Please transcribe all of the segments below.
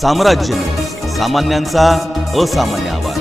साम्राज्य सामान्यांचा असामान्य आवाज.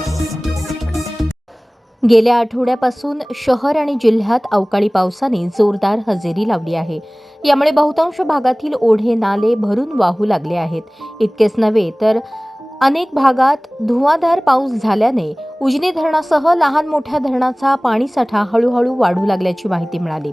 गेल्या आठवड्यापासून शहर आणि जिल्ह्यात अवकाळी पावसाने जोरदार हजेरी लावली आहे. यामुळे बहुतांश भागातील ओढे नाले भरून वाहू लागले आहेत. इतकेच नव्हे तर अनेक भागात धुवाधार पाऊस झाल्याने उजनी धरणासह लहान मोठ्या धरणाचा पाणीसाठा हळूहळू वाढू लागल्याची माहिती मिळाली.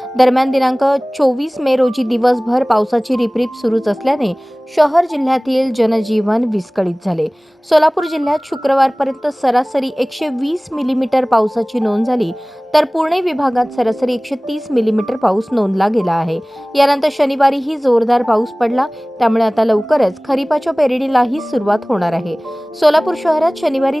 दरम्यान दिनांक चोवीस मे रोजी दिवसभर पावसाची रिपरिप सुरूच असल्याने शहर जिल्ह्यातील जनजीवन विस्कळीत झाले. सोलापूर जिल्ह्यात शुक्रवारपर्यंत सरासरी एकशे वीस मिलीमीटर पावसाची नोंद झाली तर पुणे विभागात सरासरी एकशे तीस मिलीमीटर पाऊस नोंदला गेला आहे. यानंतर शनिवारीही जोरदार पाऊस पडला त्यामुळे आता लवकरच खरीपाच्या पेरणीलाही सुरुवात होणार आहे. सोलापूर शहरात शनिवारी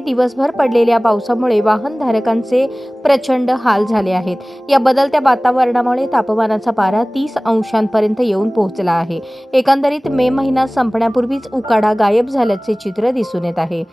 दिवसभर पडलेल्या पावसामुळे वाहनधारकांचे प्रचंड हाल झाले आहेत. या बदलत्या वातावरणामुळे तापमानाचा पारा तीस अंशांपर्यंत येऊन पोहोचला आहे. एकंदरीत मे महिना संपण्यापूर्वीच उकाडा गायब झाल्याचे चित्र दिसून येत आहे.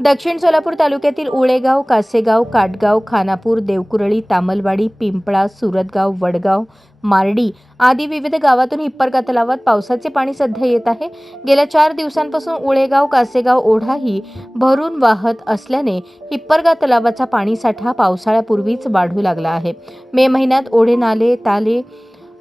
दक्षिण सोलापूर तालुक्यातील उळेगाव कासेगाव काटगाव खानापूर देवकुरळी तामलवाडी पिंपळा सुरतगाव वडगाव मार्डी आदी विविध गावातून हिप्परगा तलावात पावसाचे पाणी सध्या येत आहे. गेल्या चार दिवसांपासून उळेगाव कासेगाव ओढाही भरून वाहत असल्याने हिप्परगा तलावाचा पाणीसाठा पावसाळ्यापूर्वीच वाढू लागला आहे. मे महिन्यात ओढे नाले ताले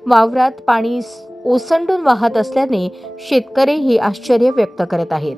वावरात पाणी ओसंडून वाहत असल्याने शेतकरीही आश्चर्य व्यक्त करत आहेत.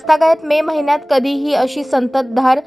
आजतागायत मे महिन्यात कधीही अशी संततधार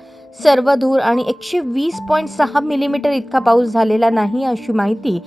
सर्वधूर आणि एकशे वीस पॉईंट सहा मिलीमीटर इतका पाऊस झालेला नाही अशी माहिती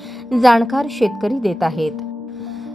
जाणकार शेतकरी देत आहेत.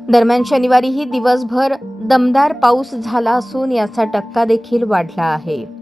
दरम्यान शनिवारीही दिवसभर दमदार पाऊस झाला असून याचा टक्का देखील वाढला आहे.